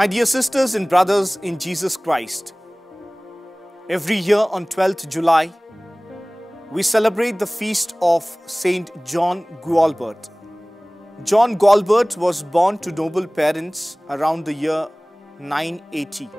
My dear sisters and brothers in Jesus Christ, every year on 12th July, we celebrate the feast of Saint John Gualbert. John Gualbert was born to noble parents around the year 980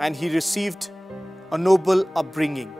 and he received a noble upbringing.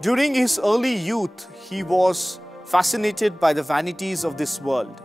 During his early youth, he was fascinated by the vanities of this world.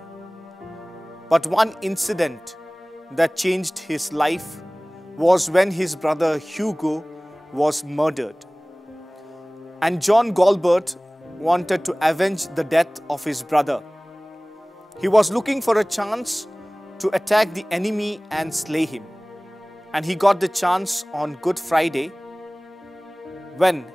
But one incident that changed his life was when his brother Hugo was murdered. And John Gualbert wanted to avenge the death of his brother. He was looking for a chance to attack the enemy and slay him. And he got the chance on Good Friday when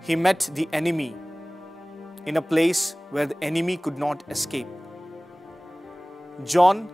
he met the enemy in a place where the enemy could not escape. John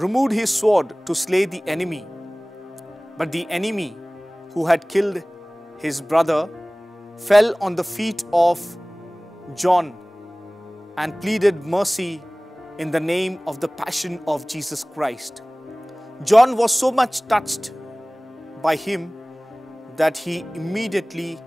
removed his sword to slay the enemy, but the enemy who had killed his brother fell on the feet of John and pleaded mercy in the name of the passion of Jesus Christ. John was so much touched by him that he immediately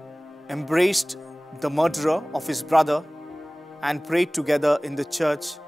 embraced the murderer of his brother and prayed together in the church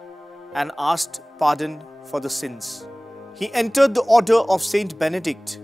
and asked pardon for the sins. He entered the order of Saint Benedict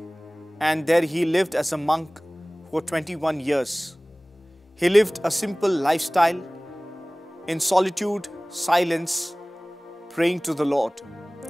and there he lived as a monk for 21 years. He lived a simple lifestyle in solitude, silence, praying to the Lord.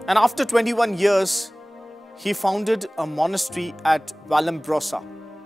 And after 21 years, he founded a monastery at Vallombrosa.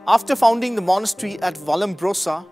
After founding the monastery at Vallombrosa,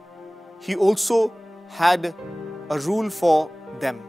he also had a rule for them.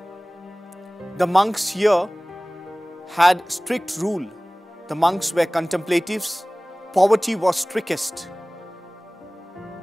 The monks here had strict rule. The monks were contemplatives, poverty was strictest,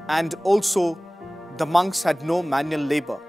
and also the monks had no manual labor.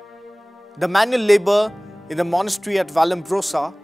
The manual labor in the monastery at Vallombrosa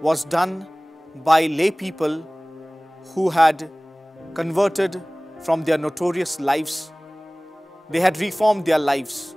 was done by lay people who had converted from their notorious lives. They had reformed their lives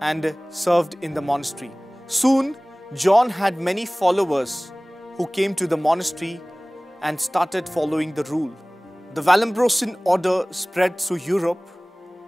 and served in the monastery. Soon, John had many followers who came to the monastery and started following the rule. The Vallombrosan order spread through Europe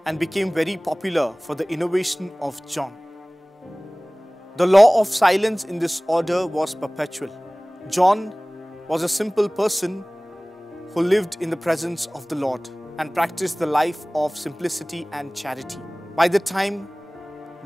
and became very popular for the innovation of John. The law of silence in this order was perpetual. John was a simple person who lived in the presence of the Lord and practiced the life of simplicity and charity. By the time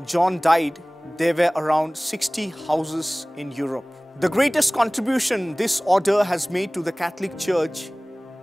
John died, there were around 60 houses in Europe. The greatest contribution this order has made to the Catholic Church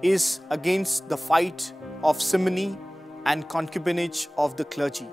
is against the fight of simony and concubinage of the clergy,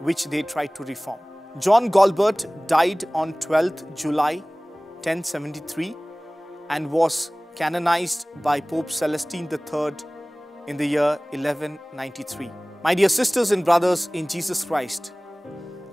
which they tried to reform. John Gualbert died on 12th July 1073 and was canonized by Pope Celestine III in the year 1193. My dear sisters and brothers in Jesus Christ,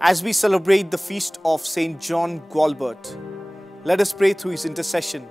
as we celebrate the feast of Saint John Gualbert, let us pray through his intercession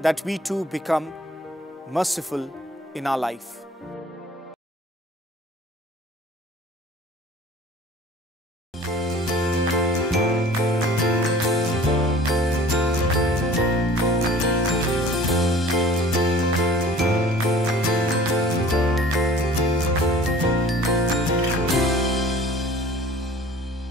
that we too become merciful in our life.